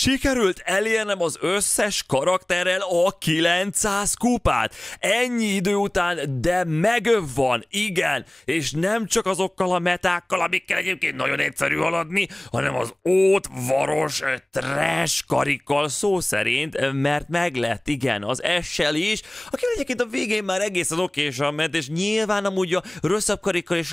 sikerült elérnem az összes karakterrel a 900 kupát. Ennyi idő után, de megvan, igen, és nem csak azokkal a metákkal, amikkel egyébként nagyon egyszerű haladni, hanem az ót, varos, trash karikkal szó szerint, mert meg lett, igen, az essel is, aki egyébként a végén már egészen okésan ment, és nyilván amúgy a rosszabb karikkal is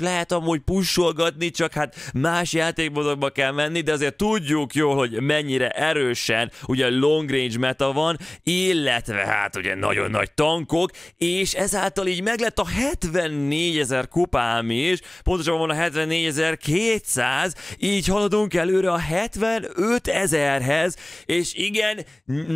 lehet amúgy pusolgatni, csak hát más játékmódokba kell menni, de azért tudjuk jól, hogy mennyire erősen ugye long range meta van, illetve hát ugye nagyon nagy tankok, és ezáltal így meg lett a 74 ezer kupám is, pontosabban van a 74 200, így haladunk előre a 75 ezerhez, és igen,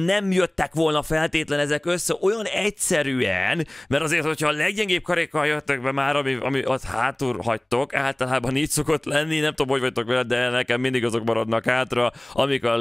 nem jöttek volna feltétlen ezek össze olyan egyszerűen, mert azért, hogyha a leggyengébb karékkal jöttek be már, ami, ami ott hátul hagytok, általában így szokott lenni, nem tudom, hogy vagytok vele, de nekem mindig azok maradnak hátra, amik a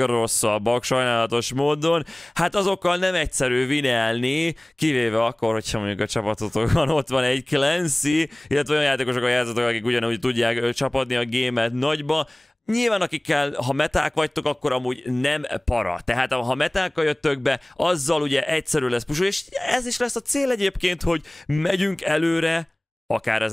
legrosszabbak sajnálatos módon. Hát azokkal nem egyszerű vinelni, kivéve akkor, hogyha mondjuk a csapatotokon ott van egy Clancy, illetve olyan játékosok a játszatok, akik ugyanúgy tudják csapadni a gémet nagyba, Nyilván akikkel, ha meták vagytok, akkor amúgy nem para. Tehát ha metákkal jöttök be, azzal ugye egyszerű lesz pusul, és ez is lesz a cél egyébként, hogy megyünk előre, akár az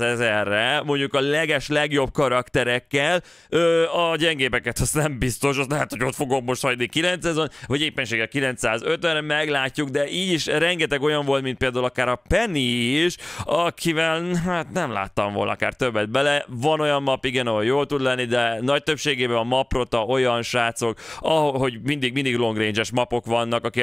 ezerre, mondjuk a leges legjobb karakterekkel, ö, a gyengébeket azt nem biztos, az lehet, hogy ott fogom most hagyni 900-on, vagy éppenséggel 950-re meglátjuk, de így is rengeteg olyan volt, mint például akár a Penny is, akivel hát nem láttam volna akár többet bele. Van olyan map, igen, ahol jól tud lenni, de nagy többségében a maprota olyan srácok, ahogy mindig, mindig long range-es mapok vannak, aki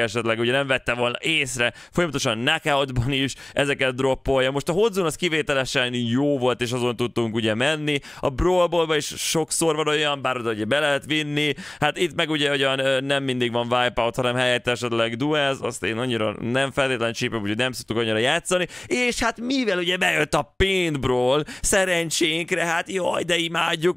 esetleg ugye nem vette volna észre, folyamatosan knockoutban is ezeket droppolja. Most a Hodzone az kivételes teljesen jó volt, és azon tudtunk ugye menni. A Brawlból is sokszor van olyan, bár oda ugye be lehet vinni. Hát itt meg ugye olyan nem mindig van wipeout, hanem helyett esetleg duels, azt én annyira nem feltétlenül csípem, úgyhogy nem szoktuk annyira játszani. És hát mivel ugye bejött a paintbrawl, szerencsénkre, hát jaj, de imádjuk,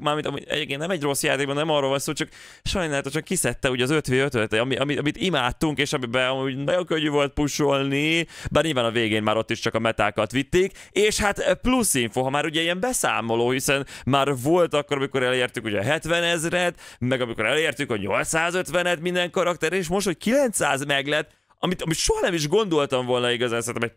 mármint ami, egyébként nem egy rossz játékban, nem arról van szó, csak sajnálatosan kiszedte ugye az 5 v 5 ami, amit, amit imádtunk, és amiben amúgy nagyon könnyű volt pusolni, bár nyilván a végén már ott is csak a metákat vitték, és hát plusz info, ha már ugye ilyen beszámoló, hiszen már volt akkor, amikor elértük ugye a 70 ezret, meg amikor elértük a 850-et minden karakter, és most, hogy 900 meg lett, amit, amit soha nem is gondoltam volna igazán, szerintem egy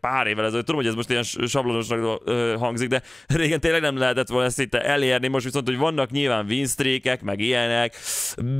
pár évvel ezelőtt. Tudom, hogy ez most ilyen sablonosnak hangzik, de régen tényleg nem lehetett volna ezt itt elérni. Most viszont, hogy vannak nyilván winstreakek, meg ilyenek,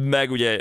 meg ugye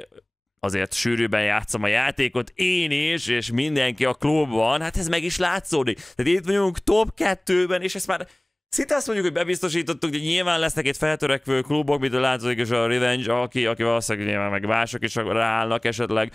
azért sűrűben játszom a játékot, én is, és mindenki a klubban, hát ez meg is látszódik. Tehát itt vagyunk top 2-ben, és ezt már Szinte azt mondjuk, hogy bebiztosítottuk, hogy nyilván lesznek itt feltörekvő klubok, mint a látszik is a Revenge, aki, aki valószínűleg nyilván meg mások is ráállnak esetleg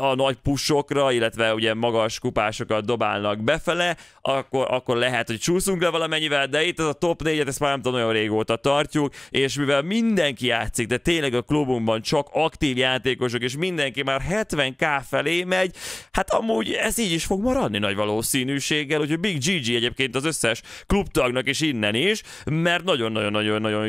a nagy pusokra, illetve ugye magas kupásokat dobálnak befele, akkor, akkor lehet, hogy csúszunk le valamennyivel, de itt ez a top 4-et, ezt már nem tudom, olyan régóta tartjuk, és mivel mindenki játszik, de tényleg a klubunkban csak aktív játékosok, és mindenki már 70k felé megy, hát amúgy ez így is fog maradni nagy valószínűséggel, úgyhogy Big GG egyébként az összes klubtagnak is innen innen is, mert nagyon-nagyon-nagyon-nagyon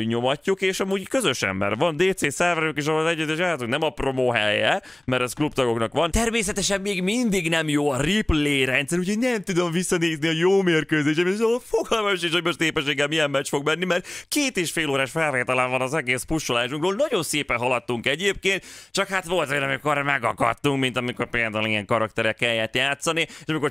nyomatjuk, és amúgy közös ember van, DC szerverők is, ahol együtt és nem a promó helye, mert ez klubtagoknak van. Természetesen még mindig nem jó a replay rendszer, úgyhogy nem tudom visszanézni a jó mérkőzésem, és a fogalmam is, hogy most éppenséggel milyen meccs fog menni, mert két és fél órás felvételen van az egész pusolásunkról, nagyon szépen haladtunk egyébként, csak hát volt olyan, amikor megakadtunk, mint amikor például ilyen karakterek kellett játszani, és amikor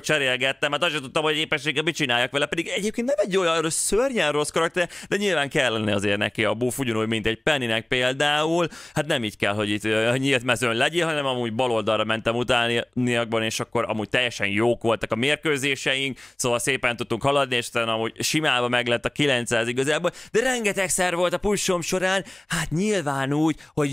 cserélgettem, hát azt sem tudtam, hogy éppenséggel mit csináljak vele, pedig egyébként nem egy olyan szörny szörnyen rossz karakter, de nyilván kellene azért neki a buff, ugyanúgy, mint egy Pennynek például. Hát nem így kell, hogy itt nyílt mezőn legyél, hanem amúgy baloldalra mentem utániakban, és akkor amúgy teljesen jók voltak a mérkőzéseink, szóval szépen tudtunk haladni, és aztán amúgy simálva meg lett a 900 igazából, de rengeteg szer volt a pushom során, hát nyilván úgy, hogy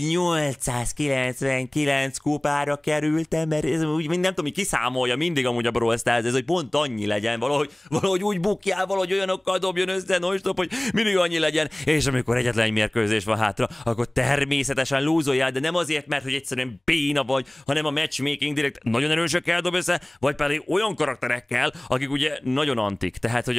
899 kupára kerültem, mert ez úgy nem tudom, hogy kiszámolja mindig amúgy a Brawl Stars, ez hogy pont annyi legyen, valahogy, valahogy úgy bukjál, valahogy olyanokkal dobjon össze, de non-stop, hogy mindig annyi legyen, és amikor egyetlen egy mérkőzés van hátra, akkor természetesen lúzoljál, de nem azért, mert hogy egyszerűen béna vagy, hanem a matchmaking direkt nagyon erősökkel dob össze, vagy pedig olyan karakterekkel, akik ugye nagyon antik, tehát hogy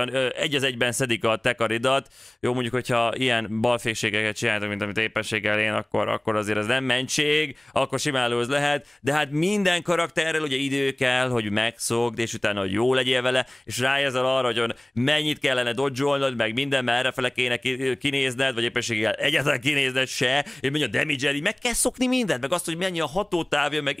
egy az egyben szedik a tekaridat, jó mondjuk, hogyha ilyen balfékségeket csináltak, mint amit éppenséggel én, akkor, akkor azért ez nem mentség, akkor simán lehet, de hát minden karakterrel ugye idő kell, hogy megszokd, és utána jó legyél vele, és rájezzel arra, hogy mennyit kellene dodzsolnod, meg minden, mert errefele kéne kinézned, vagy éppenséggel egyáltalán kinézned se, és mennyi a damage meg kell szokni mindent, meg azt, hogy mennyi a hatótávja, meg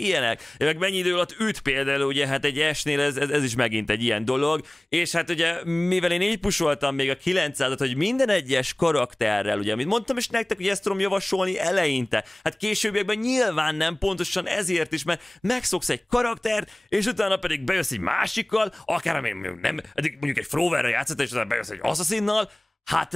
ilyenek, meg mennyi idő alatt üt például, ugye, hát egy esnél ez, ez, ez is megint egy ilyen dolog, és hát ugye, mivel én így pusoltam még a 900-at, hogy minden egyes karakterrel, ugye, amit mondtam is nektek, hogy ezt tudom javasolni eleinte, hát későbbiekben nyilván nem, pontosan ezért is, mert megszoksz egy karaktert, és utána pedig bejössz egy másikkal, akár még nem, eddig mondjuk egy Froverre játszott, és utána bejössz egy Assassinnal, hát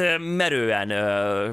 merően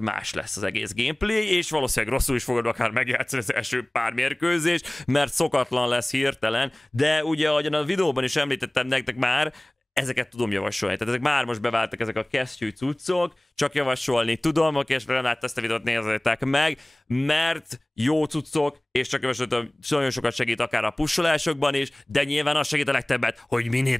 más lesz az egész gameplay, és valószínűleg rosszul is fogod akár megjátszani az első pár mérkőzés, mert szokatlan lesz hirtelen, de ugye, ahogyan a videóban is említettem nektek már, ezeket tudom javasolni. Tehát ezek már most beváltak ezek a kesztyű cuccok, csak javasolni tudom, oké, és Renát ezt a videót nézzétek meg, mert jó cuccok, és csak javasoltam, nagyon sokat segít akár a pusolásokban is, de nyilván az segít a legtöbbet, hogy minél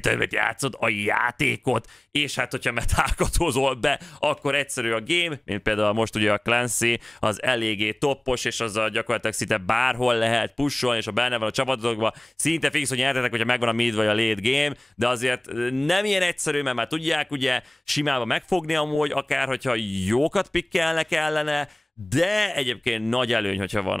többet játszod a játékot, és hát, hogyha metákat hozol be, akkor egyszerű a game, mint például most ugye a Clancy, az eléggé toppos, és azzal gyakorlatilag szinte bárhol lehet pusolni, és ha benne van a csapatokban, szinte fix, hogy nyertetek, hogyha megvan a mid vagy a late game, de azért nem ilyen egyszerű, mert már tudják ugye simában megfogni amúgy, akár hogyha jókat pikkelnek ellene, de egyébként nagy előny, hogyha van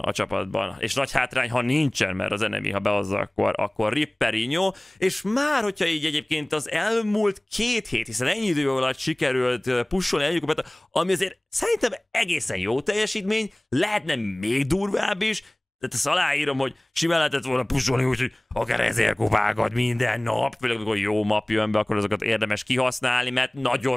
a csapatban, és nagy hátrány, ha nincsen, mert az enemi, ha behozza, akkor, akkor Ripperinho, és már, hogyha így egyébként az elmúlt két hét, hiszen ennyi idő alatt sikerült pusolni egy ami azért szerintem egészen jó teljesítmény, lehetne még durvább is, tehát ezt aláírom, hogy simán lehetett volna pusolni, úgyhogy akár ezért kupákat minden nap, főleg amikor jó map jön be, akkor azokat érdemes kihasználni, mert nagyon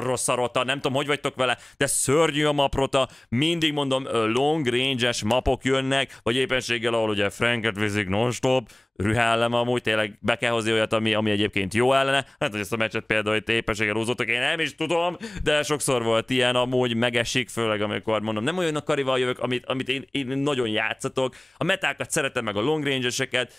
rossz a rota, nem tudom, hogy vagytok vele, de szörnyű a maprota, mindig mondom, long range-es mapok jönnek, vagy éppenséggel, ahol ugye Franket vizik non-stop, rühellem amúgy, tényleg be kell hozni olyat, ami, ami egyébként jó ellene. Hát, hogy ezt a meccset például itt éppenséggel húzottak, én nem is tudom, de sokszor volt ilyen, amúgy megesik, főleg amikor mondom, nem olyan a karival jövök, amit, amit én, én nagyon játszatok. A metákat szeretem, meg a long range-eseket,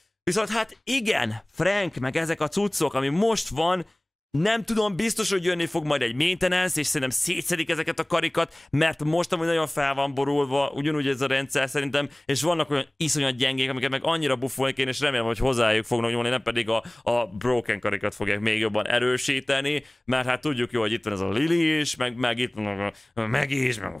Viszont hát igen, Frank, meg ezek a cuccok, ami most van, nem tudom, biztos, hogy jönni fog majd egy maintenance, és szerintem szétszedik ezeket a karikat, mert most amúgy nagyon fel van borulva, ugyanúgy ez a rendszer szerintem, és vannak olyan iszonyat gyengék, amiket meg annyira buffolni kéne, és remélem, hogy hozzájuk fognak nyúlni, nem pedig a, a broken karikat fogják még jobban erősíteni, mert hát tudjuk jó, hogy itt van ez a Lily is, meg, meg itt van a Meg is, meg a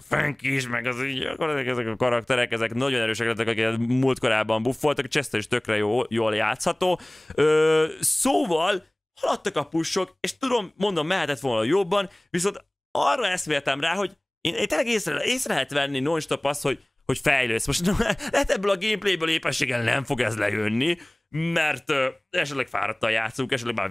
Frank is, meg az így, ezek a karakterek, ezek nagyon erősek lettek, akiket múltkorában buffoltak, Chester is tökre jó, jól játszható. Ö, szóval haladtak a pushok, és tudom, mondom, mehetett volna jobban, viszont arra eszméltem rá, hogy én, én tényleg észre, észre lehet venni non-stop azt, hogy, hogy fejlődsz. Most lehet ebből a gameplayből épességgel nem fog ez lejönni, mert uh, esetleg fáradtan játszunk, esetleg már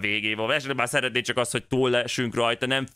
végével, esetleg már szeretnéd csak azt, hogy túl lesünk rajta, nem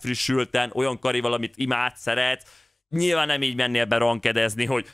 frissülten, olyan karival, amit imád, szeret. Nyilván nem így mennél be rankedezni, hogy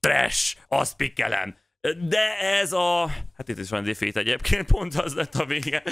trash, azt pikkelem de ez a... Hát itt is van defeat egyébként, pont az lett a vége.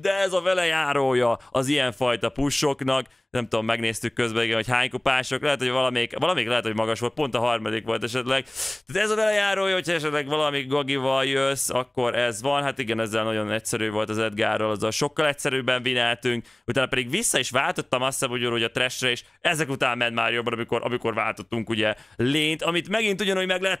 De ez a vele járója az ilyenfajta pushoknak. Nem tudom, megnéztük közben, igen, hogy hány kupások. Lehet, hogy valamelyik, valamelyik lehet, hogy magas volt, pont a harmadik volt esetleg. Tehát ez a vele járója, hogyha esetleg valami gagival jössz, akkor ez van. Hát igen, ezzel nagyon egyszerű volt az Edgarral, azzal sokkal egyszerűbben vináltunk. Utána pedig vissza is váltottam azt hiszem, hogy a trashre, és ezek után ment már jobban, amikor, amikor váltottunk ugye lént, amit megint ugyanúgy meg lehet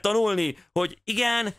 tanulni, hogy igen,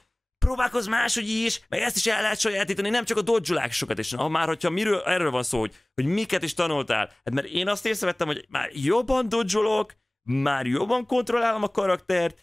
próbálkozz máshogy is, meg ezt is el lehet sajátítani, nem csak a dodgeolásokat is. Ha már, hogyha miről, erről van szó, hogy, hogy miket is tanultál. Hát mert én azt észrevettem, hogy már jobban dodgeolok, már jobban kontrollálom a karaktert,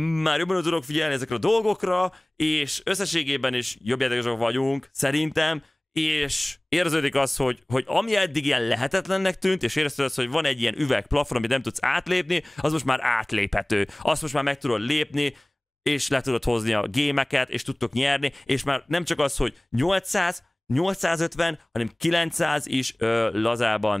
már jobban tudok figyelni ezekre a dolgokra, és összességében is jobb játékosok vagyunk, szerintem, és érződik az, hogy, hogy ami eddig ilyen lehetetlennek tűnt, és érzed az, hogy van egy ilyen üvegplafon, amit nem tudsz átlépni, az most már átléphető. Azt most már meg tudod lépni, és le tudod hozni a gémeket, és tudtok nyerni, és már nem csak az, hogy 800, 850, hanem 900 is ö, lazában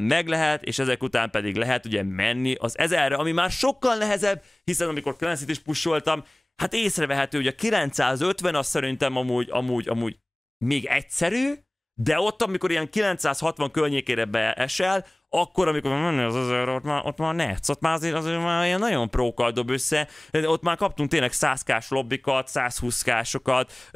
meg lehet, és ezek után pedig lehet ugye menni az 1000-re, ami már sokkal nehezebb, hiszen amikor 9 is pusoltam, hát észrevehető, hogy a 950 az szerintem amúgy, amúgy, amúgy még egyszerű, de ott, amikor ilyen 960 környékére beesel, akkor, amikor menni az azért, ott már, ott már netsz, ott már azért, azért már ilyen nagyon prókkal dob össze, ott már kaptunk tényleg 100-kás lobbikat, 120-kásokat,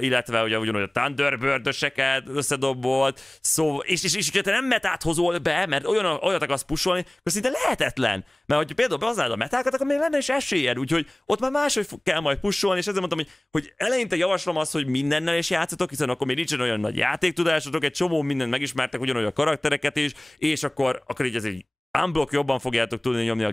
illetve ugye ugyanúgy a Thunderbird-öseket összedobolt, szóval, és, és, és, és te nem metát hozol be, mert olyan, olyat akarsz pusolni, hogy szinte lehetetlen. Mert hogy például behoznád a metákat, akkor még lenne is esélyed, úgyhogy ott már máshogy kell majd pusolni, és ezért mondtam, hogy, hogy eleinte javaslom azt, hogy mindennel is játszatok, hiszen akkor még nincsen olyan nagy játéktudásotok, egy csomó mindent megismertek, ugyanolyan karaktereket is, és akkor akkor, így ez egy unblock jobban fogjátok tudni nyomni a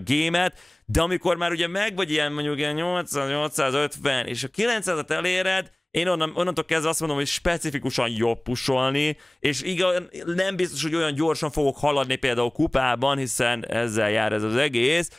gémet, de amikor már ugye meg vagy ilyen mondjuk ilyen 800-850, és a 900-at eléred, én onnan, onnantól kezdve azt mondom, hogy specifikusan jobb pusolni, és igaz, nem biztos, hogy olyan gyorsan fogok haladni például kupában, hiszen ezzel jár ez az egész,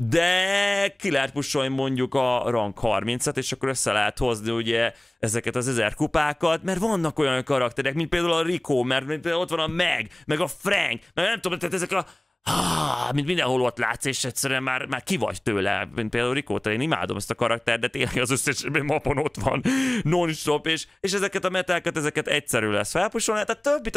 de ki lehet pusolni mondjuk a rang 30-at, és akkor össze lehet hozni ugye ezeket az ezer kupákat, mert vannak olyan karakterek, mint például a Rico, mert például ott van a Meg, meg a Frank, meg nem tudom, tehát ezek a ah, mint mindenhol ott látsz, és egyszerűen már, már ki vagy tőle, mint például Rikóta, én imádom ezt a karaktert, de tényleg az összes mapon ott van non-stop, és, és ezeket a metákat, ezeket egyszerű lesz felpusolni, tehát többit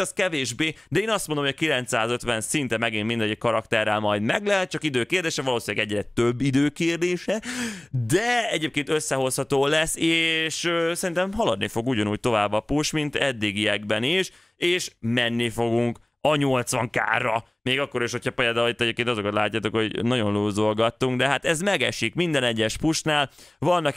az kevésbé, de én azt mondom, hogy a 950 szinte megint mindegyik karakterrel majd meg lehet, csak időkérdése, valószínűleg egyre több időkérdése, de egyébként összehozható lesz, és ö, szerintem haladni fog ugyanúgy tovább a push, mint eddigiekben is, és menni fogunk a 80 kárra. Még akkor is, hogyha például itt egyébként azokat látjátok, hogy nagyon lózolgattunk, de hát ez megesik minden egyes pusnál. Vannak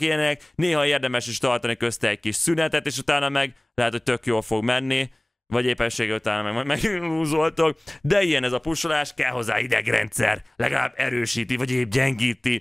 ilyenek, néha érdemes is tartani közte egy kis szünetet, és utána meg lehet, hogy tök jól fog menni vagy éppenséggel utána meg meglúzoltok, de ilyen ez a pusolás, kell hozzá idegrendszer, legalább erősíti, vagy épp gyengíti